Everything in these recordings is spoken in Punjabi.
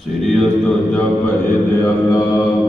ਸ੍ਰੀ ਅਸਤੋਜਾ ਭਏ ਦਿਆਲਾ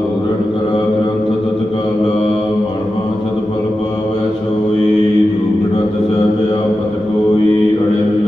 ਪੂਰਨ ਕਰਾ ਗ੍ਰੰਥ ਤਤਕਾਲਾ ਮਨ ਮਾਚਤ ਫਲ ਪਾਵੈ ਸੋਈ ਦੁਗੜਤ ਸਹਿ ਆਪਤ ਕੋਈ ਅੜਿਲ।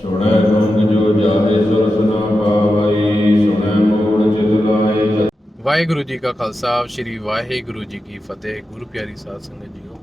ਸੁਣੈ ਗੁੰਗ ਜੋ ਜਾਹੇ ਸੁਰਸ ਨਾ ਪਾਵਈ, ਸੁਣੈ ਮੂੜ ਚਿਤ ਲਾਏ ਵਾਹਿਗੁਰੂ ਜੀ ਕਾ ਖਾਲਸਾ, ਸ੍ਰੀ ਵਾਹਿਗੁਰੂ ਜੀ ਕੀ ਫਤਿਹ। ਗੁਰੂ ਪਿਆਰੀ ਸਾਧ ਸੰਗਤ ਜੀਓ,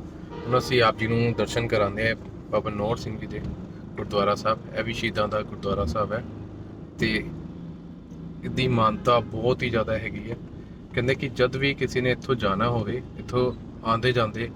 ਹੁਣ ਅਸੀਂ ਆਪ ਜੀ ਨੂੰ ਦਰਸ਼ਨ ਕਰਾਉਂਦੇ ਆ ਬਾਬਾ ਨੌਰ ਸਿੰਘ ਜੀ ਦੇ। ਗੁਰਦੁਆਰਾ ਸਾਹਿਬ ਇਹ ਵੀ ਸ਼ਹੀਦਾਂ ਦਾ ਗੁਰਦੁਆਰਾ ਸਾਹਿਬ ਹੈ ਤੇ ਇਹਦੀ ਮਾਨਤਾ ਬਹੁਤ ਹੀ ਜ਼ਿਆਦਾ ਹੈਗੀ ਹੈ। ਕਹਿੰਦੇ ਕਿ ਜਦ ਵੀ ਕਿਸੇ ਨੇ ਇੱਥੋਂ ਜਾਣਾ ਹੋਵੇ ਇੱਥੋਂ ਆਂਦੇ ਜਾਂਦੇ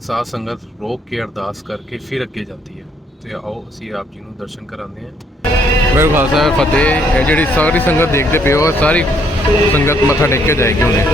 ਸਾਧ ਸੰਗਤ ਰੋਕ ਕੇ ਅਰਦਾਸ ਕਰਕੇ ਫਿਰ ਅੱਗੇ ਜਾਂਦੀ ਹੈ। ਤੇ ਆਓ ਅਸੀਂ ਆਪ ਜੀ ਨੂੰ ਦਰਸ਼ਨ ਕਰਾਉਂਦੇ ਹਾਂ। ਮੇਰੇ ਖਾਲਸਾ ਫਤਿਹ। ਇਹ ਜਿਹੜੀ ਸਾਰੀ ਸੰਗਤ ਦੇਖਦੇ ਪਏ ਹੋ ਸਾਰੀ ਸੰਗਤ ਮੱਥਾ ਟੇਕ ਕੇ ਜਾਏਗੀ ਹੁਣੇ।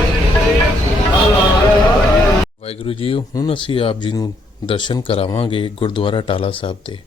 ਵਾਹਿਗੁਰੂ ਜੀ ਹੁਣ ਅਸੀਂ ਆਪ ਜੀ ਨੂੰ ਦਰਸ਼ਨ ਕਰਾਵਾਂਗੇ ਗੁਰਦੁਆਰਾ ਟਾਲਾ ਸਾਹਿਬ ਦੇ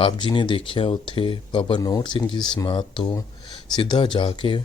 ਆਪ ਜੀ ਨੇ ਦੇਖਿਆ ਉੱਥੇ ਬਾਬਾ ਨੋਟ ਸਿੰਘ ਜੀ ਦੀ ਸਮਾਧ ਤੋਂ ਸਿੱਧਾ ਜਾ ਕੇ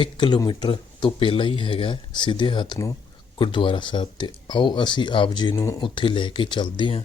1 ਕਿਲੋਮੀਟਰ ਤੋਂ ਪਹਿਲਾਂ ਹੀ ਹੈਗਾ ਸਿੱਧੇ ਹੱਥ ਨੂੰ ਗੁਰਦੁਆਰਾ ਸਾਹਿਬ ਤੇ। ਆਓ ਅਸੀਂ ਆਪ ਜੀ ਨੂੰ ਉੱਥੇ ਲੈ ਕੇ ਚੱਲਦੇ ਹਾਂ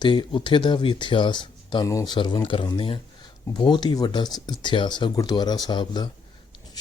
ਤੇ ਉੱਥੇ ਦਾ ਵੀ ਇਤਿਹਾਸ ਤੁਹਾਨੂੰ ਸਰਵਨ ਕਰਾਉਂਦੇ ਹਾਂ। ਬਹੁਤ ਹੀ ਵੱਡਾ ਇਤਿਹਾਸ ਹੈ ਗੁਰਦੁਆਰਾ ਸਾਹਿਬ ਦਾ।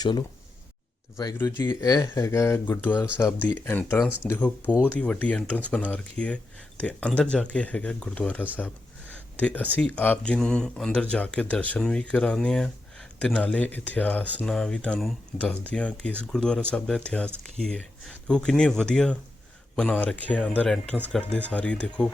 ਚਲੋ। ਵਾਹਿਗੁਰੂ ਜੀ, ਇਹ ਹੈਗਾ ਗੁਰਦੁਆਰਾ ਸਾਹਿਬ ਦੀ ਐਂਟਰੈਂਸ ਦੇਖੋ, ਬਹੁਤ ਹੀ ਵੱਡੀ ਐਂਟਰੈਂਸ ਬਣਾ ਰੱਖੀ ਹੈ ਤੇ ਅੰਦਰ ਜਾ ਕੇ ਹੈਗਾ ਗੁਰਦੁਆਰਾ ਸਾਹਿਬ। ਤੇ ਅਸੀਂ ਆਪ ਜੀ ਨੂੰ ਅੰਦਰ ਜਾ ਕੇ ਦਰਸ਼ਨ ਵੀ ਕਰਾਉਂਦੇ ਹਾਂ ਅਤੇ ਨਾਲੇ ਇਤਿਹਾਸ ਨਾਲ ਵੀ ਤੁਹਾਨੂੰ ਦੱਸਦੇ ਹਾਂ ਕਿ ਇਸ ਗੁਰਦੁਆਰਾ ਸਾਹਿਬ ਦਾ ਇਤਿਹਾਸ ਕੀ ਹੈ। ਉਹ ਕਿੰਨੇ ਵਧੀਆ ਬਣਾ ਰੱਖਿਆ ਅੰਦਰ ਐਂਟਰੈਂਸ ਕਰਦੇ ਸਾਰੀ ਦੇਖੋ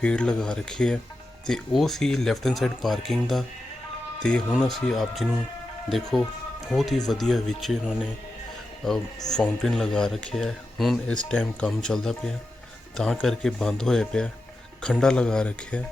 ਪੇੜ ਲਗਾ ਰੱਖੇ ਆ ਤੇ ਉਹ ਸੀ ਲੈਫਟ ਹੈਂਡ ਸਾਈਡ ਪਾਰਕਿੰਗ ਦਾ ਤੇ ਹੁਣ ਅਸੀਂ ਆਪ ਜੀ ਨੂੰ ਦੇਖੋ, ਬਹੁਤ ਹੀ ਵਧੀਆ ਵਿੱਚ ਇਹਨਾਂ ਨੇ ਫਾਊਂਟੇਨ ਲਗਾ ਰੱਖਿਆ ਹੈ ਹੁਣ ਇਸ ਟਾਈਮ ਕੰਮ ਚੱਲਦਾ ਪਿਆ, ਤਾਂ ਕਰਕੇ ਬੰਦ ਹੋਇਆ ਪਿਆ, ਖੰਡਾ ਲਗਾ ਰੱਖਿਆ।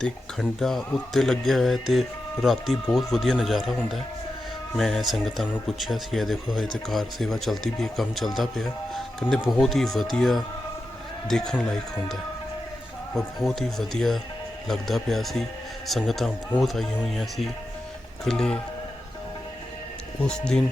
ਤੇ ਖੰਡਾ ਉੱਤੇ ਲੱਗਿਆ ਹੋਇਆ ਹੈ ਤੇ ਰਾਤੀ ਬਹੁਤ ਵਧੀਆ ਨਜ਼ਾਰਾ ਹੁੰਦਾ ਹੈ। ਮੈਂ ਸੰਗਤਾਂ ਨੂੰ ਪੁੱਛਿਆ ਸੀ, ਇਹ ਦੇਖੋ, ਹਜੇ ਤੇ ਕਾਰ ਸੇਵਾ ਚਲਦੀ ਵੀ ਕੰਮ ਚੱਲਦਾ ਪਿਆ ਕਹਿੰਦੇ, ਬਹੁਤ ਹੀ ਵਧੀਆ ਦੇਖਣ ਲਾਇਕ ਹੁੰਦਾ ਹੈ। ਉਹ ਬਹੁਤ ਹੀ ਵਧੀਆ ਲੱਗਦਾ ਪਿਆ ਸੀ। ਸੰਗਤਾਂ ਬਹੁਤ ਆਈਆਂ ਹੋਈਆਂ ਸੀ। ਕਿਲੇ ਉਸ ਦਿਨ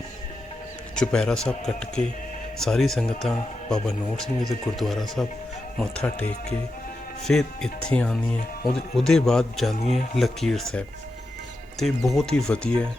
ਚੁਪਹਿਰਾ ਸਾਹਿਬ ਕੱਟ ਕੇ ਸਾਰੀ ਸੰਗਤਾਂ ਬਾਬਾ ਨੋਰ ਸਿੰਘ ਦੇ ਗੁਰਦੁਆਰਾ ਸਾਹਿਬ ਮੱਥਾ ਟੇਕ ਕੇ ਫਿਰ ਇੱਥੇ ਆਉਂਦੀ ਆਉਂਦੀਆਂ ਉਹਦੇ ਉਹਦੇ ਬਾਅਦ ਜਾਂਦੀ ਜਾਂਦੀਆਂ ਲਕੀਰ ਸਾਹਿਬ। ਤੇ ਬਹੁਤ ਹੀ ਵਧੀਆ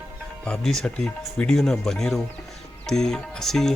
ਆਪ ਜੀ ਸਾਡੀ ਵੀਡੀਓ ਨਾਲ ਬਨੇ ਰਹੋ ਤੇ ਅਸੀਂ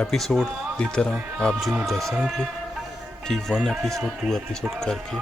ਐਪੀਸੋਡ ਦੀ ਤਰ੍ਹਾਂ ਆਪ ਜੀ ਨੂੰ ਦੱਸਾਂਗੇ ਕਿ 1 ਐਪੀਸੋਡ 2 ਐਪੀਸੋਡ ਕਰਕੇ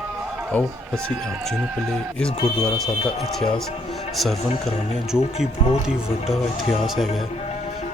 ਆਓ, ਅਸੀਂ ਆਪ ਜੀ ਨੂੰ ਪਹਿਲੇ ਇਸ ਗੁਰਦੁਆਰਾ ਸਾਹਿਬ ਦਾ ਇਤਿਹਾਸ ਸਰਵਨ ਕਰਾਉਂਦੇ ਹਾਂ, ਜੋ ਕਿ ਬਹੁਤ ਹੀ ਵੱਡਾ ਇਤਿਹਾਸ ਹੈਗਾ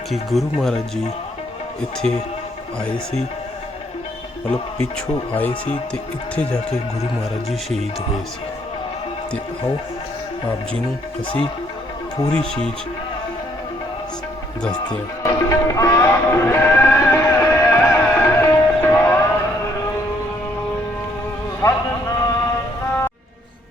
ਕਿ ਗੁਰੂ ਮਹਾਰਾਜ ਜੀ ਇੱਥੇ ਆਏ ਸੀ ਮਤਲਬ ਪਿੱਛੋਂ ਆਏ ਸੀ ਤੇ ਇੱਥੇ ਜਾ ਕੇ ਗੁਰੂ ਮਹਾਰਾਜ ਜੀ ਸ਼ਹੀਦ ਹੋਏ ਸੀ। ਤੇ ਆਓ ਆਪ ਜੀ ਨੂੰ ਅਸੀਂ ਪੂਰੀ ਚੀਜ਼ ਦੱਸਦੇ ਹਾਂ।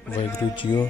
ਵਾਹਿਗੁਰੂ ਜੀਓ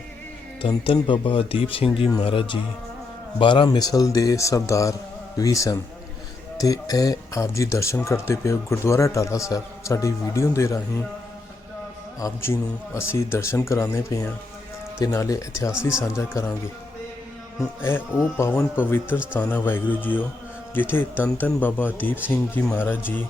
ਧੰਨ ਧੰਨ ਬਾਬਾ ਦੀਪ ਸਿੰਘ ਜੀ ਮਹਾਰਾਜ ਜੀ 12 ਮਿਸਲ ਦੇ ਸਰਦਾਰ ਵੀ ਸਨ। ਤੇ ਇਹ ਆਪ ਜੀ ਦਰਸ਼ਨ ਕਰਦੇ ਪਏ ਗੁਰਦੁਆਰਾ ਟਾਲਾ ਸਾਹਿਬ। ਸਾਡੀ ਵੀਡੀਓ ਦੇ ਰਾਹੀਂ ਆਪ ਜੀ ਨੂੰ ਅਸੀਂ ਦਰਸ਼ਨ ਕਰਾਉਂਦੇ ਪਏ ਹਾਂ ਤੇ ਨਾਲੇ ਇਤਿਹਾਸ ਵੀ ਸਾਂਝਾ ਕਰਾਂਗੇ। ਹੁਣ ਇਹ ਉਹ ਪਾਵਨ ਪਵਿੱਤਰ ਸਥਾਨ ਹੈ ਵਾਹਿਗੁਰੂ ਜੀਓ, ਜਿੱਥੇ ਧੰਨ ਧੰਨ ਬਾਬਾ ਦੀਪ ਸਿੰਘ ਜੀ ਮਹਾਰਾਜ ਜੀ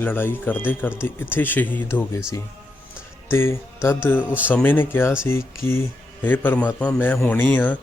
ਲੜਾਈ ਕਰਦੇ ਕਰਦੇ ਇੱਥੇ ਸ਼ਹੀਦ ਹੋ ਗਏ ਸੀ। ਤੇ ਤਦ ਉਸ ਸਮੇਂ ਨੇ ਕਿਹਾ ਸੀ ਕਿ हे ਪਰਮਾਤਮਾ, ਮੈਂ ਹੋਣੀ ਆ,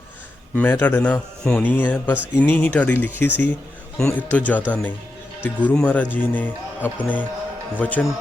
ਮੈਂ ਤੁਹਾਡੇ ਨਾਲ ਹੋਣੀ ਹੈ ਬਸ ਇੰਨੀ ਹੀ ਤੁਹਾਡੀ ਲਿਖੀ ਸੀ ਹੁਣ ਇਸ ਤੋਂ ਜ਼ਿਆਦਾ ਨਹੀਂ। ਤੇ ਗੁਰੂ ਮਹਾਰਾਜ ਜੀ ਨੇ ਆਪਣੇ ਵਚਨ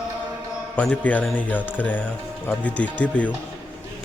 ਪੰਜ ਪਿਆਰਿਆਂ ਨੇ ਯਾਦ ਕਰਾਇਆ। ਆਪ ਜੀ ਦੇਖਦੇ ਪਏ ਹੋ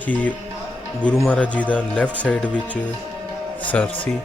ਕਿ ਗੁਰੂ ਮਹਾਰਾਜ ਜੀ ਦਾ ਲੈਫਟ ਸਾਈਡ ਵਿੱਚ ਸਰ ਸੀ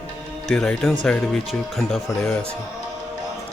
ਤੇ ਰਾਈਟ ਹੈਂਡ ਸਾਈਡ ਵਿੱਚ ਖੰਡਾ ਫੜਿਆ ਹੋਇਆ ਸੀ।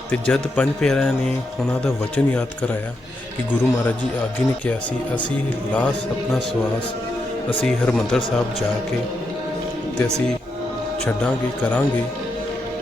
ਤੇ ਜਦ ਪੰਜ ਪਿਆਰਿਆਂ ਨੇ ਉਹਨਾਂ ਦਾ ਵਚਨ ਯਾਦ ਕਰਾਇਆ ਕਿ ਗੁਰੂ ਮਹਾਰਾਜ ਜੀ ਆਪ ਜੀ ਨੇ ਕਿਹਾ ਸੀ, ਅਸੀਂ ਲਾਸ ਆਪਣਾ ਸਵਾਸ, ਅਸੀਂ ਹਰਮੰਦਰ ਸਾਹਿਬ ਜਾ ਕੇ ਤੇ ਅਸੀਂ ਛੱਡਾਂਗੇ, ਕਰਾਂਗੇ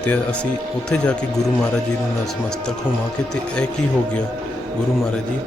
ਤੇ ਅਸੀਂ ਉੱਥੇ ਜਾ ਕੇ ਗੁਰੂ ਮਹਾਰਾਜ ਜੀ ਨੂੰ ਨਸਮਸਤਕ ਹੋਵਾਂਗੇ ਤੇ ਇਹ ਕੀ ਹੋ ਗਿਆ? ਗੁਰੂ ਮਹਾਰਾਜ ਜੀ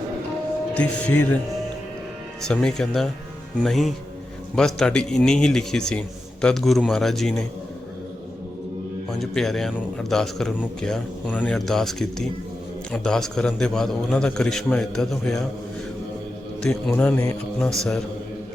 ਤੇ ਫਿਰ ਸਮੇਂ ਕਹਿੰਦਾ, ਨਹੀਂ, ਬਸ ਤੁਹਾਡੀ ਇੰਨੀ ਹੀ ਲਿਖੀ ਸੀ। ਤਦ ਗੁਰੂ ਮਹਾਰਾਜ ਜੀ ਨੇ ਪੰਜ ਪਿਆਰਿਆਂ ਨੂੰ ਅਰਦਾਸ ਕਰਨ ਨੂੰ ਕਿਹਾ। ਉਹਨਾਂ ਨੇ ਅਰਦਾਸ ਕੀਤੀ। ਅਰਦਾਸ ਕਰਨ ਦੇ ਬਾਅਦ ਉਹਨਾਂ ਦਾ ਕਰਿਸ਼ਮਾ ਇਦਾਂ ਦਾ ਹੋਇਆ ਤੇ ਉਹਨਾਂ ਨੇ ਆਪਣਾ ਸਰ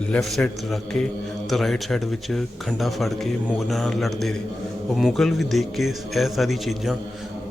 ਲੈਫਟ ਸਾਈਡ ਰੱਖ ਕੇ ਤੇ ਰਾਈਟ ਸਾਈਡ ਵਿੱਚ ਖੰਡਾ ਫੜ ਕੇ ਮੁਗਲਾਂ ਨਾਲ ਲੜਦੇ ਰਹੇ। ਉਹ ਮੁਗਲ ਵੀ ਦੇਖ ਕੇ ਇਹ ਸਾਰੀ ਚੀਜ਼ਾਂ,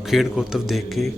ਖੇਡ ਕੋਤਵ ਦੇਖ ਕੇ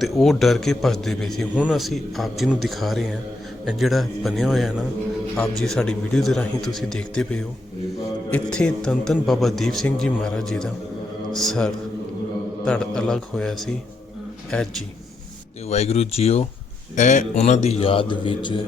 ਤੇ ਉਹ ਡਰ ਕੇ ਭੱਜਦੇ ਪਏ ਸੀ। ਹੁਣ ਅਸੀਂ ਆਪ ਜੀ ਨੂੰ ਦਿਖਾ ਰਹੇ ਹਾਂ, ਇਹ ਜਿਹੜਾ ਬਣਿਆ ਹੋਇਆ ਨਾ, ਆਪ ਜੀ ਸਾਡੀ ਵੀਡੀਓ ਦੇ ਰਾਹੀਂ ਤੁਸੀਂ ਦੇਖਦੇ ਪਏ ਹੋ। ਇੱਥੇ ਧੰਨ ਧੰਨ ਬਾਬਾ ਦੀਪ ਸਿੰਘ ਜੀ ਮਹਾਰਾਜ ਜੀ ਦਾ ਸਰ ਧੜ ਅਲੱਗ ਹੋਇਆ ਸੀ। ਐ ਜੀ। ਤੇ ਵਾਹਿਗੁਰੂ ਜੀਓ, ਇਹ ਉਹਨਾਂ ਦੀ ਯਾਦ ਵਿੱਚ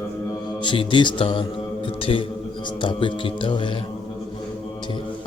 ਸ਼ਹੀਦੀ ਸਥਾਨ ਇੱਥੇ ਸਥਾਪਿਤ ਕੀਤਾ ਹੋਇਆ ਹੈ।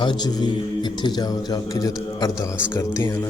ਅੱਜ ਵੀ ਇੱਥੇ ਜਾ ਜਾ ਕੇ ਜਦ ਅਰਦਾਸ ਕਰਦੇ ਹਾਂ ਨਾ,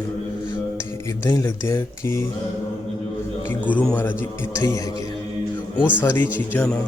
ਤੇ ਇੱਦਾਂ ਹੀ ਲੱਗਦਾ ਹੈ ਕਿ ਕਿ ਗੁਰੂ ਮਹਾਰਾਜ ਜੀ ਇੱਥੇ ਹੀ ਹੈਗੇ ਆ। ਉਹ ਸਾਰੀ ਚੀਜ਼ਾਂ ਨਾ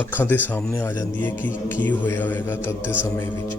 ਅੱਖਾਂ ਦੇ ਸਾਹਮਣੇ ਆ ਜਾਂਦੀ ਹੈ ਕਿ ਕੀ ਹੋਇਆ ਹੋਵੇਗਾ ਤਦ ਦੇ ਸਮੇਂ ਵਿੱਚ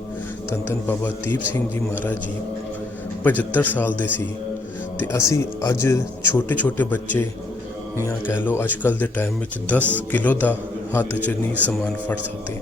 ਧੰਨ ਧੰਨ ਬਾਬਾ ਦੀਪ ਸਿੰਘ ਜੀ ਮਹਾਰਾਜ ਜੀ 75 ਸਾਲ ਦੇ ਸੀ, ਤੇ ਅਸੀਂ ਅੱਜ ਛੋਟੇ ਛੋਟੇ ਬੱਚੇ ਜਾਂ ਕਹਿ ਲਓ ਅੱਜ ਕੱਲ ਦੇ ਟਾਈਮ ਵਿੱਚ 10 ਕਿਲੋ ਦਾ ਹੱਥ 'ਚ ਨਹੀਂ ਸਮਾਨ ਫੜ ਸਕਦੇ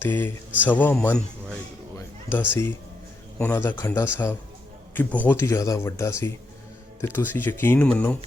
ਤੇ ਸਵਾ ਮਨ ਦਾ ਸੀ, ਉਹਨਾਂ ਦਾ ਖੰਡਾ ਸਾਹਿਬ ਕਿ ਬਹੁਤ ਹੀ ਜ਼ਿਆਦਾ ਵੱਡਾ ਸੀ ਤੇ ਤੁਸੀਂ ਯਕੀਨ ਮੰਨੋ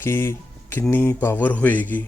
ਕਿ ਕਿੰਨੀ ਪਾਵਰ ਹੋਏਗੀ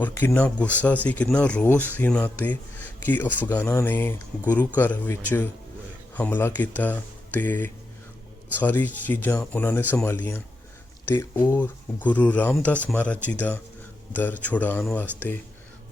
ਔਰ ਕਿੰਨਾ ਗੁੱਸਾ ਸੀ, ਕਿੰਨਾ ਰੋਸ ਸੀ ਉਹਨਾਂ ਤੇ ਕਿ ਅਫਗਾਨਾਂ ਨੇ ਗੁਰੂ ਘਰ ਵਿੱਚ ਹਮਲਾ ਕੀਤਾ ਤੇ ਸਾਰੀ ਚੀਜ਼ਾਂ ਉਹਨਾਂ ਨੇ ਸੰਭਾਲੀਆਂ ਤੇ ਉਹ ਗੁਰੂ ਰਾਮਦਾਸ ਮਹਾਰਾਜ ਜੀ ਦਾ ਦਰ ਛੁਡਾਉਣ ਵਾਸਤੇ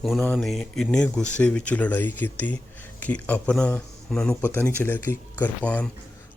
ਉਹਨਾਂ ਨੇ ਇੰਨੇ ਗੁੱਸੇ ਵਿੱਚ ਲੜਾਈ ਕੀਤੀ ਕਿ ਆਪਣਾ ਉਹਨਾਂ ਨੂੰ ਪਤਾ ਨਹੀਂ ਚੱਲਿਆ ਕਿ ਕਿਰਪਾਨ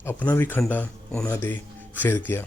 ਆਪਣਾ ਵੀ ਖੰਡਾ ਉਹਨਾਂ ਦੇ ਫਿਰ ਗਿਆ।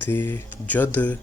ਤੇ ਜਦ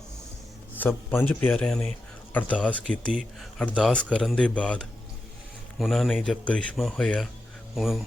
ਸਭ ਪੰਜ ਪਿਆਰਿਆਂ ਨੇ ਅਰਦਾਸ ਕੀਤੀ, ਅਰਦਾਸ ਕਰਨ ਦੇ ਬਾਅਦ ਉਹਨਾਂ ਨੇ ਜਦ ਕਰਿਸ਼ਮਾ ਹੋਇਆ, ਉਹ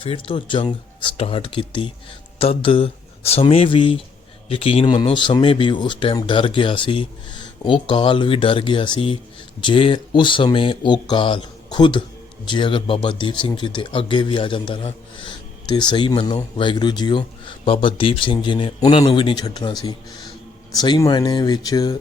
ਫਿਰ ਤੋਂ ਜੰਗ ਸਟਾਰਟ ਕੀਤੀ। ਤਦ ਸਮੇਂ ਵੀ ਯਕੀਨ ਮੰਨੋ, ਸਮੇਂ ਵੀ ਉਸ ਟਾਈਮ ਡਰ ਗਿਆ ਸੀ। ਉਹ ਕਾਲ ਵੀ ਡਰ ਗਿਆ ਸੀ। ਜੇ ਉਸ ਸਮੇਂ ਉਹ ਕਾਲ ਖੁਦ ਜੇ ਅਗਰ ਬਾਬਾ ਦੀਪ ਸਿੰਘ ਜੀ ਦੇ ਅੱਗੇ ਵੀ ਆ ਜਾਂਦਾ ਨਾ, ਤੇ ਸਹੀ ਮੰਨੋ, ਵਾਹਿਗੁਰੂ ਜੀਓ, ਬਾਬਾ ਦੀਪ ਸਿੰਘ ਜੀ ਨੇ ਉਹਨਾਂ ਨੂੰ ਵੀ ਨਹੀਂ ਛੱਡਣਾ ਸੀ। ਸਹੀ ਮਾਇਨੇ ਵਿੱਚ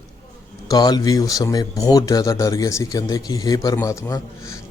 ਕਾਲ ਵੀ ਉਸ ਸਮੇਂ ਬਹੁਤ ਜ਼ਿਆਦਾ ਡਰ ਗਿਆ ਸੀ, ਕਹਿੰਦੇ ਕਿ हे ਪਰਮਾਤਮਾ,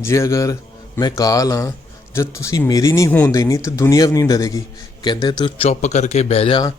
ਜੇ ਅਗਰ ਮੈਂ ਕਾਲ ਆ ਜਦ ਤੁਸੀਂ ਮੇਰੀ ਨਹੀਂ ਹੋਣ ਦੇਣੀ ਤੇ ਦੁਨੀਆ ਵੀ ਨਹੀਂ ਡਰੇਗੀ। ਕਹਿੰਦੇ ਤੂੰ ਚੁੱਪ ਕਰਕੇ ਬਹਿ ਜਾ,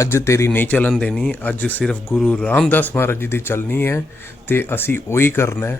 ਅੱਜ ਤੇਰੀ ਨਹੀਂ ਚੱਲਣ ਦੇਣੀ, ਅੱਜ ਸਿਰਫ ਗੁਰੂ ਰਾਮਦਾਸ ਮਹਾਰਾਜ ਜੀ ਦੀ ਚੱਲਣੀ ਹੈ ਤੇ ਅਸੀਂ ਉਹੀ ਕਰਨਾ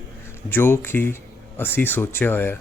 ਜੋ ਕਿ ਅਸੀਂ ਸੋਚਿਆ ਹੋਇਆ ਹੈ।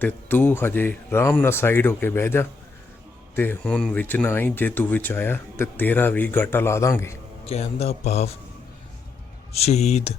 ਤੇ ਤੂੰ ਹਜੇ ਆਰਾਮ ਨਾਲ ਸਾਈਡ ਹੋ ਕੇ ਬਹਿ ਜਾ ਤੇ ਹੁਣ ਵਿੱਚ ਨਾ ਆਈ, ਜੇ ਤੂੰ ਵਿੱਚ ਆਇਆ ਤੇ ਤੇਰਾ ਵੀ ਗਾਟਾ ਲਾ ਦਾਂਗੇ ਕਹਿਣ ਦਾ ਭਾਵ, ਸ਼ਹੀਦ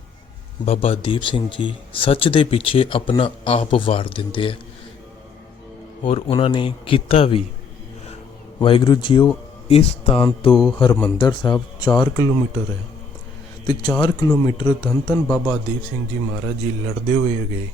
ਬਾਬਾ ਦੀਪ ਸਿੰਘ ਜੀ ਸੱਚ ਦੇ ਪਿੱਛੇ ਆਪਣਾ ਆਪ ਵਾਰ ਦਿੰਦੇ ਆ ਔਰ ਉਹਨਾਂ ਨੇ ਕੀਤਾ ਵੀ ਵਾਹਿਗੁਰੂ ਜੀਓ, ਇਸ ਸਥਾਨ ਤੋਂ ਹਰਮੰਦਰ ਸਾਹਿਬ 4 ਕਿਲੋਮੀਟਰ ਹੈ ਤੇ 4 ਕਿਲੋਮੀਟਰ ਧੰਨ ਧੰਨ ਬਾਬਾ ਦੀਪ ਸਿੰਘ ਜੀ ਮਹਾਰਾਜ ਜੀ ਲੜਦੇ ਹੋਏ ਗਏ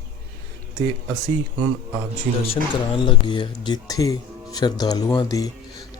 ਤੇ ਅਸੀਂ ਹੁਣ ਆਪ ਜੀ ਨੂੰ ਦਰਸ਼ਨ ਕਰਾਉਣ ਲੱਗੇ ਆ ਜਿੱਥੇ ਸ਼ਰਧਾਲੂਆਂ ਦੀ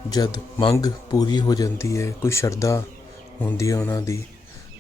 ਜਦ ਮੰਗ ਪੂਰੀ ਹੋ ਜਾਂਦੀ ਹੈ, ਕੋਈ ਸ਼ਰਧਾ ਹੁੰਦੀ ਹੈ ਉਹਨਾਂ ਦੀ,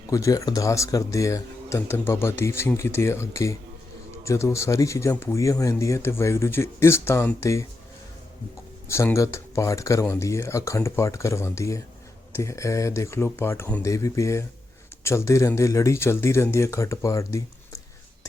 ਕੁਝ ਅਰਦਾਸ ਕਰਦੇ ਆ ਧੰਨ ਧੰਨ ਬਾਬਾ ਦੀਪ ਸਿੰਘ ਜੀ ਦੇ ਅੱਗੇ ਜਦੋਂ ਸਾਰੀ ਚੀਜ਼ਾਂ ਪੂਰੀਆਂ ਹੋ ਜਾਂਦੀਆਂ ਤੇ ਵਾਹਿਗੁਰੂ ਜੀ ਇਸ ਸਥਾਨ ਤੇ ਸੰਗਤ ਪਾਠ ਕਰਵਾਉਂਦੀ ਹੈ, ਅਖੰਡ ਪਾਠ ਕਰਵਾਉਂਦੀ ਹੈ ਤੇ ਇਹ ਦੇਖ ਲਓ ਪਾਠ ਹੁੰਦੇ ਵੀ ਪਏ ਆ ਚਲਦੇ ਰਹਿੰਦੇ, ਲੜੀ ਚਲਦੀ ਰਹਿੰਦੀ ਹੈ ਅਖੰਡ ਪਾਠ ਦੀ।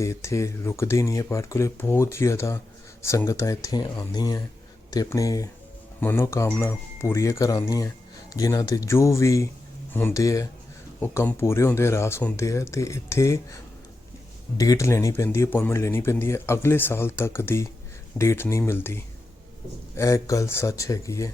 ਅਤੇ ਇੱਥੇ ਰੁਕਦੇ ਨਹੀਂ ਹੈ ਪਾਠ ਕੋਲੇ ਬਹੁਤ ਜ਼ਿਆਦਾ ਸੰਗਤਾਂ ਇੱਥੇ ਆਉਂਦੀਆਂ ਅਤੇ ਆਪਣੇ ਮਨੋਕਾਮਨਾ ਪੂਰੀਆਂ ਕਰਾਉਂਦੀਆਂ ਜਿਨ੍ਹਾਂ ਦੇ ਜੋ ਵੀ ਹੁੰਦੇ ਹੈ, ਉਹ ਕੰਮ ਪੂਰੇ ਹੁੰਦੇ, ਰਾਸ ਹੁੰਦੇ ਹੈ ਅਤੇ ਇੱਥੇ ਡੇਟ ਲੈਣੀ ਪੈਂਦੀ ਹੈ ਅਪਾਇੰਟਮੈਂਟ ਲੈਣੀ ਪੈਂਦੀ ਹੈ, ਅਗਲੇ ਸਾਲ ਤੱਕ ਦੀ ਡੇਟ ਨਹੀਂ ਮਿਲਦੀ। ਇਹ ਗੱਲ ਸੱਚ ਹੈਗੀ ਹੈ।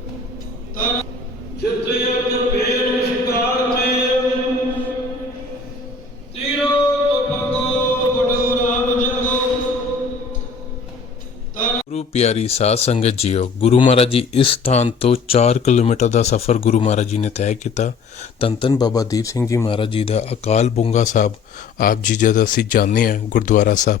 ਪਿਆਰੀ ਸਾਧ ਸੰਗਤ ਜੀਓ, ਗੁਰੂ ਮਹਾਰਾਜ ਜੀ ਇਸ ਸਥਾਨ ਤੋਂ 4 ਕਿਲੋਮੀਟਰ ਦਾ ਸਫ਼ਰ ਗੁਰੂ ਮਹਾਰਾਜ ਜੀ ਨੇ ਤੈਅ ਕੀਤਾ। ਧੰਨ ਧੰਨ ਬਾਬਾ ਦੀਪ ਸਿੰਘ ਜੀ ਮਹਾਰਾਜ ਜੀ ਦਾ ਅਕਾਲ ਬੁੰਗਾ ਸਾਹਿਬ, ਆਪ ਜੀ ਜਦ ਅਸੀਂ ਜਾਂਦੇ ਹਾਂ ਗੁਰਦੁਆਰਾ ਸਾਹਿਬ,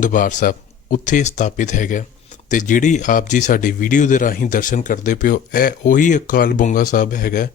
ਦਰਬਾਰ ਸਾਹਿਬ, ਉੱਥੇ ਸਥਾਪਿਤ ਹੈਗਾ। ਤੇ ਜਿਹੜੀ ਆਪ ਜੀ ਸਾਡੀ ਵੀਡੀਓ ਦੇ ਰਾਹੀਂ ਦਰਸ਼ਨ ਕਰਦੇ ਪਿਓ, ਇਹ ਉਹੀ ਅਕਾਲ ਬੁੰਗਾ ਸਾਹਿਬ ਹੈਗਾ।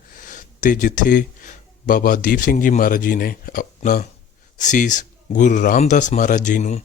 ਤੇ ਜਿੱਥੇ ਬਾਬਾ ਦੀਪ ਸਿੰਘ ਜੀ ਮਹਾਰਾਜ ਜੀ ਨੇ ਆਪਣਾ ਸੀਸ ਗੁਰੂ ਰਾਮਦਾਸ ਮਹਾਰਾਜ ਜੀ ਨੂੰ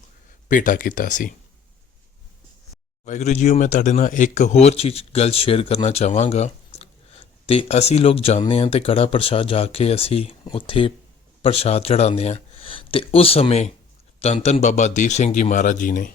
ਭੇਟਾ ਕੀਤਾ ਸੀ। ਵਾਹਿਗੁਰੂ ਜੀਓ, ਮੈਂ ਤੁਹਾਡੇ ਨਾਲ ਇੱਕ ਹੋਰ ਚੀਜ਼ ਗੱਲ ਸ਼ੇਅਰ ਕਰਨਾ ਚਾਹਾਂਗਾ। ਤੇ ਅਸੀਂ ਲੋਕ ਜਾਂਦੇ ਹਾਂ ਤੇ ਕੜਾ ਪ੍ਰਸ਼ਾਦ ਜਾ ਕੇ ਅਸੀਂ ਉੱਥੇ ਪ੍ਰਸ਼ਾਦ ਚੜਾਉਂਦੇ ਹਾਂ। ਤੇ ਉਸ ਸਮੇਂ ਧੰਨ ਧੰਨ ਬਾਬਾ ਦੀਪ ਸਿੰਘ ਜੀ ਮਹਾਰਾਜ ਜੀ ਨੇ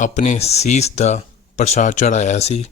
ਆਪਣੇ ਸੀਸ ਦਾ ਪ੍ਰਸ਼ਾਦ ਚੜਾਇਆ ਸੀ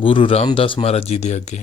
ਗੁਰੂ ਰਾਮਦਾਸ ਮਹਾਰਾਜ ਜੀ ਦੇ ਅੱਗੇ।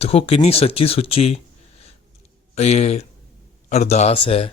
ਦੇਖੋ ਕਿੰਨੀ ਸੱਚੀ ਸੁੱਚੀ ਇਹ ਅਰਦਾਸ ਹੈ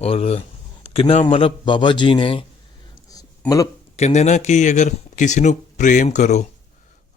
ਔਰ ਕਿੰਨਾ ਮਤਲਬ ਬਾਬਾ ਜੀ ਨੇ ਮਤਲਬ ਕਹਿੰਦੇ ਨਾ ਕਿ ਅਗਰ ਕਿਸੇ ਨੂੰ ਪ੍ਰੇਮ ਕਰੋ,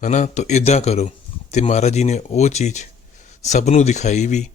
ਹਨਾ, ਤਾਂ ਇਦਾਂ ਕਰੋ। ਤੇ ਮਹਾਰਾਜ ਜੀ ਨੇ ਉਹ ਚੀਜ਼ ਸਭ ਨੂੰ ਦਿਖਾਈ ਵੀ।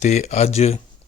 ਤੇ ਅੱਜ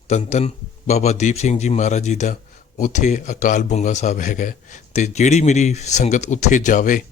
ਧੰਨ ਧੰਨ ਬਾਬਾ ਦੀਪ ਸਿੰਘ ਜੀ ਮਹਾਰਾਜ ਜੀ ਦਾ ਉੱਥੇ ਅਕਾਲ ਬੁੰਗਾ ਸਾਹਿਬ ਹੈਗਾ ਹੈ। ਤੇ ਜਿਹੜੀ ਮੇਰੀ ਸੰਗਤ ਉੱਥੇ ਜਾਵੇ,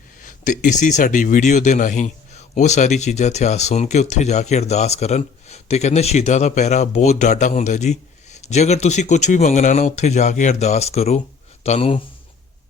ਤੇ ਇਸੀ ਸਾਡੀ ਵੀਡੀਓ ਦੇ ਨਹੀਂ ਉਹ ਸਾਰੀ ਚੀਜ਼ਾਂ ਇਤਿਹਾਸ ਸੁਣ ਕੇ ਉੱਥੇ ਜਾ ਕੇ ਅਰਦਾਸ ਕਰਨ। ਤੇ ਕਹਿੰਦੇ ਸ਼ਹੀਦਾਂ ਦਾ ਪੈਰਾ ਬਹੁਤ ਡਾਢਾ ਹੁੰਦਾ ਜੀ। ਜੇ ਅਗਰ ਤੁਸੀਂ ਕੁਝ ਵੀ ਮੰਗਣਾ ਨਾ, ਉੱਥੇ ਜਾ ਕੇ ਅਰਦਾਸ ਕਰੋ। ਤੁਹਾਨੂੰ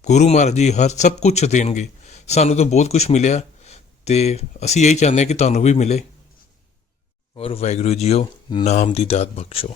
ਗੁਰੂ ਮਹਾਰਾਜ ਜੀ ਹਰ ਸਭ ਕੁਝ ਦੇਣਗੇ। ਸਾਨੂੰ ਤਾਂ ਬਹੁਤ ਕੁਝ ਮਿਲਿਆ ਤੇ ਅਸੀਂ ਇਹੀ ਚਾਹੁੰਦੇ ਹਾਂ ਕਿ ਤੁਹਾਨੂੰ ਵੀ ਮਿਲੇ। ਔਰ ਵਾਹਿਗੁਰੂ ਜੀਓ, ਨਾਮ ਦੀ ਦਾਤ ਬਖਸ਼ੋ।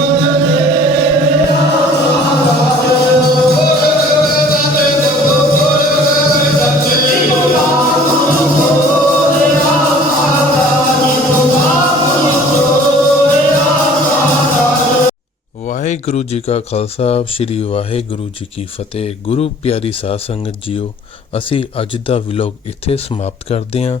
ਵਾਹਿਗੁਰੂ ਜੀ ਕਾ ਖਾਲਸਾ, ਸ੍ਰੀ ਵਾਹਿਗੁਰੂ ਜੀ ਕੀ ਫਤਿਹ। ਗੁਰੂ ਪਿਆਰੀ ਸਾਧ ਸੰਗਤ ਜੀਓ, ਅਸੀਂ ਅੱਜ ਦਾ ਵਲੌਗ ਇੱਥੇ ਸਮਾਪਤ ਕਰਦੇ ਹਾਂ।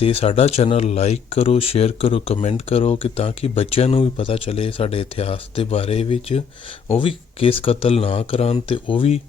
ਤੇ ਸਾਡਾ ਚੈਨਲ ਲਾਈਕ ਕਰੋ, ਸ਼ੇਅਰ ਕਰੋ, ਕਮੈਂਟ ਕਰੋ ਕਿ ਤਾਂ ਕਿ ਬੱਚਿਆਂ ਨੂੰ ਵੀ ਪਤਾ ਚੱਲੇ ਸਾਡੇ ਇਤਿਹਾਸ ਦੇ ਬਾਰੇ ਵਿੱਚ। ਉਹ ਵੀ ਕੇਸ ਕਤਲ ਨਾ ਕਰਾਉਣ ਤੇ ਉਹ ਵੀ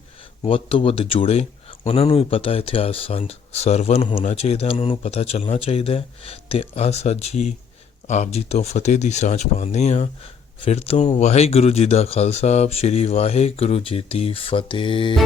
ਵੱਧ ਤੋਂ ਵੱਧ ਜੁੜੇ। ਉਹਨਾਂ ਨੂੰ ਵੀ ਪਤਾ ਇਤਿਹਾਸ ਸੰ- ਸਰਵਨ ਹੋਣਾ ਚਾਹੀਦਾ, ਉਹਨਾਂ ਨੂੰ ਪਤਾ ਚੱਲਣਾ ਚਾਹੀਦਾ ਹੈ। ਤੇ ਅਸ ਜੀ ਆਪ ਜੀ ਤੋਂ ਫਤਿਹ ਦੀ ਸਾਂਝ ਪਾਉਂਦੇ ਹਾਂ। ਫਿਰ ਤੋਂ ਵਾਹਿਗੁਰੂ ਜੀ ਦਾ ਖਾਲਸਾ, ਸ੍ਰੀ ਵਾਹਿਗੁਰੂ ਜੀ ਦੀ ਫਤਿਹ।